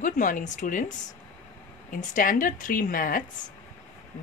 Good morning, students. In Standard 3 Maths,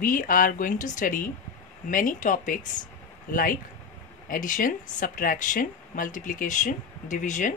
we are going to study many topics like addition, subtraction, multiplication, division,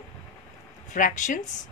fractions,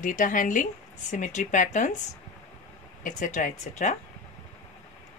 data handling, symmetry patterns, etc. etc.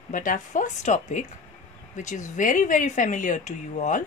But our first topic, which is very, very familiar to you all,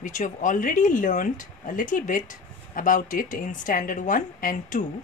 which you have already learned a little bit about it in Standard 1 and 2.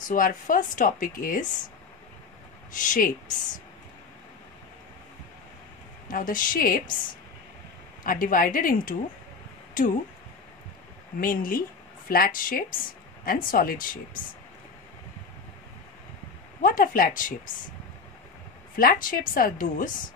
So, our first topic is shapes. Now, the shapes are divided into two mainly flat shapes and solid shapes. What are flat shapes? Flat shapes are those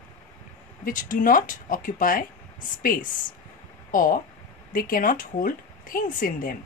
which do not occupy space or they cannot hold things in them.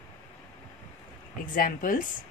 Examples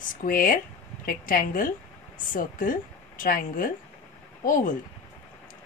square, rectangle, circle, triangle, oval.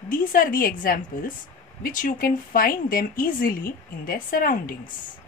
These are the examples which you can find them easily in their surroundings.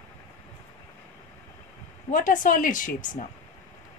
What are solid shapes now?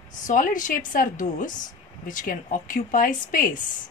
Solid shapes are those which can occupy space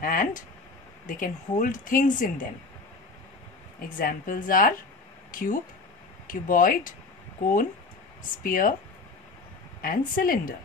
and they can hold things in them. Examples are cube, cuboid, cone, sphere and cylinder.